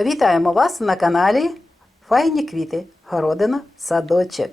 Вітаємо вас на каналі Файні квіти, городина, садочок.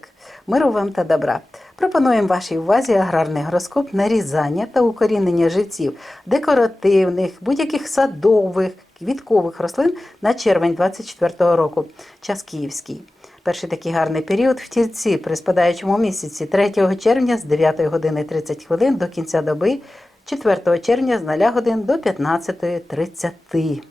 Миру вам та добра. Пропонуємо вашій увазі аграрний гороскоп нарізання та укорінення живців декоративних, будь-яких садових, квіткових рослин на червень 24 року. Час київський. Перший такий гарний період в тільці при спадаючому місяці 3 червня з 9 години 30 хвилин до кінця доби, 4 червня з 0 годин до 15.30.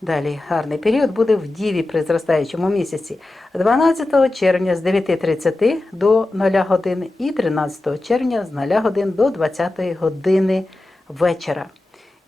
Далі гарний період буде в Діві при зростаючому місяці 12 червня з 9.30 до 0 годин і 13 червня з 0 годин до 20 години вечора.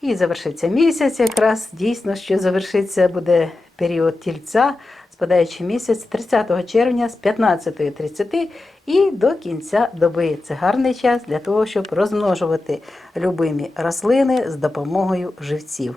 І завершиться місяць якраз дійсно, що завершиться буде період тільця, спадаючий місяць 30 червня з 15.30 і до кінця доби. Це гарний час для того, щоб розмножувати любимі рослини з допомогою живців.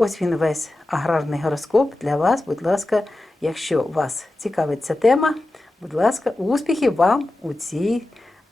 Ось він весь аграрний гороскоп для вас. Будь ласка, якщо вас цікавить ця тема, будь ласка, успіхів вам у цій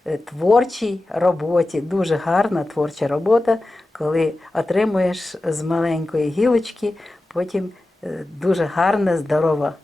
е, творчій роботі. Дуже гарна творча робота, коли отримуєш з маленької гілочки, потім е, дуже гарна, здорова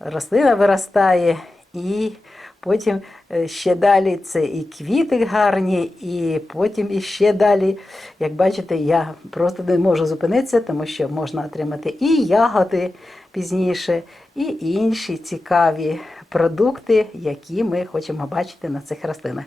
рослина виростає і потім е, ще далі це і квіти гарні, і потім і ще далі. Як бачите, я просто не можу зупинитися, тому що можна отримати і ягоди пізніше, і інші цікаві продукти, які ми хочемо бачити на цих рослинах.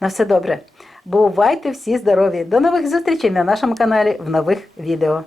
На все добре. Бувайте всі здорові! До нових зустрічей на нашому каналі в нових відео.